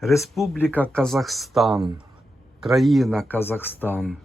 Республіка Казахстан, країна Казахстан.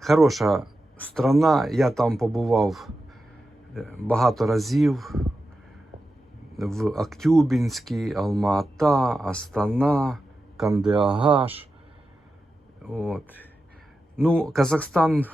Хороша страна. Я там побував е, багато разів. В Актюбінській, Алма-Ата, Астана, Кандеагаш. От. Ну, Казахстан,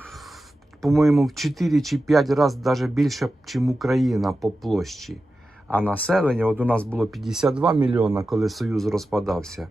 по-моєму, в 4 чи 5 разів даже більше, ніж Україна по площі. А населення, от у нас було 52 мільйона, коли Союз розпадався.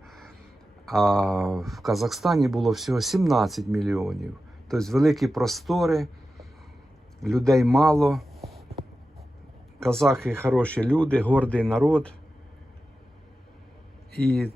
А в Казахстані було всього 17 мільйонів. Тобто великі простори, людей мало. Казахи хороші люди, гордий народ. І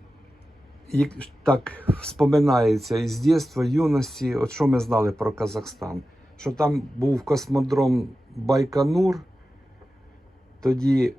так вспоминається із дитинства, юності, от що ми знали про Казахстан. Що там був космодром Байконур, тоді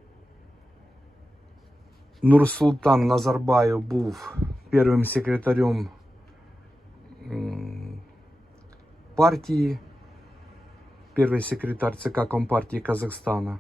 Нурсултан Назарбаєв був першим секретарем партії, перший секретар ЦК Компартії Казахстана.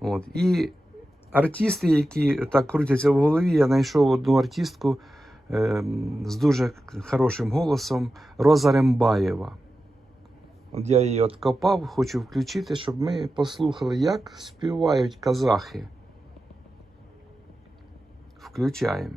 От. І артисти, які так крутяться в голові, я знайшов одну артистку е, з дуже хорошим голосом Роза Рембаєва. От я її откопав, хочу включити, щоб ми послухали, як співають казахи. Включаємо.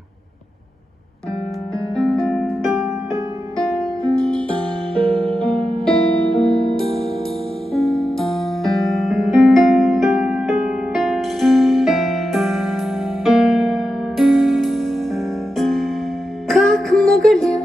Как много лет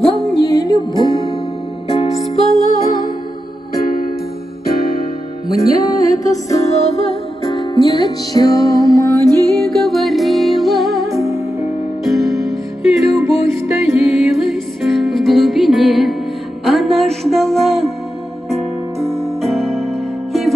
во мне любовь спала Мне это слово ни о чем не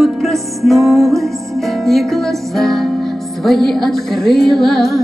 Вот проснулась и глаза свои открыла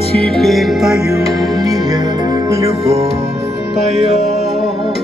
Теперь пою не я, любовь поет.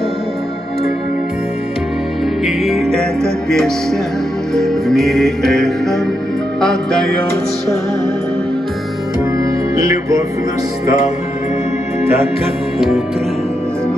И эта песня в мире эхом отдается. Любовь настала, так как утро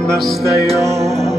настает.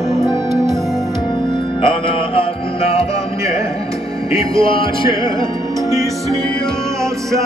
Мне и плачет, и смеется.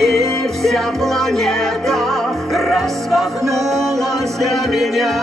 И вся планета распахнулась для меня.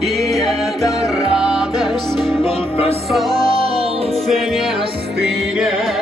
И эта радость, будто солнце не остынет.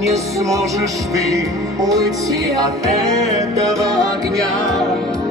Не сможешь ты уйти от этого огня.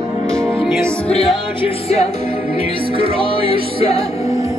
не спрячешься, не скроешься,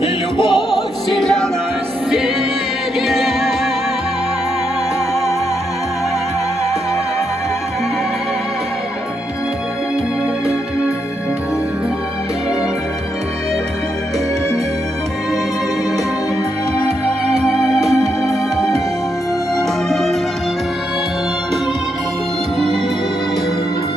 любовь себя настигнет.